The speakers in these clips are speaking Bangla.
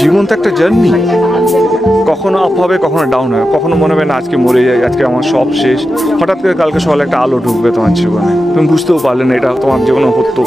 জীবন তো একটা জার্নি। কখনো আপ হবে, কখনো ডাউন হবে। কখনো মনে হবে, না, আজকে মরে যাই, আজকে আমার সব শেষ। হঠাৎ করে কালকে সকালে একটা আলো ঢুকবে তোমার জীবনে। তুমি বুঝতেও পারলে না, এটা তোমার জীবনে হতো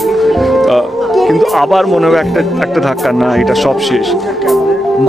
কিন্তু আবার মনে হবে একটা একটা ধাক্কা, না, এটা সব শেষ।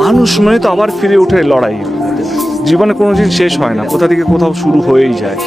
মানুষ মানে তো আবার ফিরে উঠে লড়াই। জীবনে কোনো দিন শেষ হয় না, কোথা থেকে কোথাও শুরু হয়েই যায়।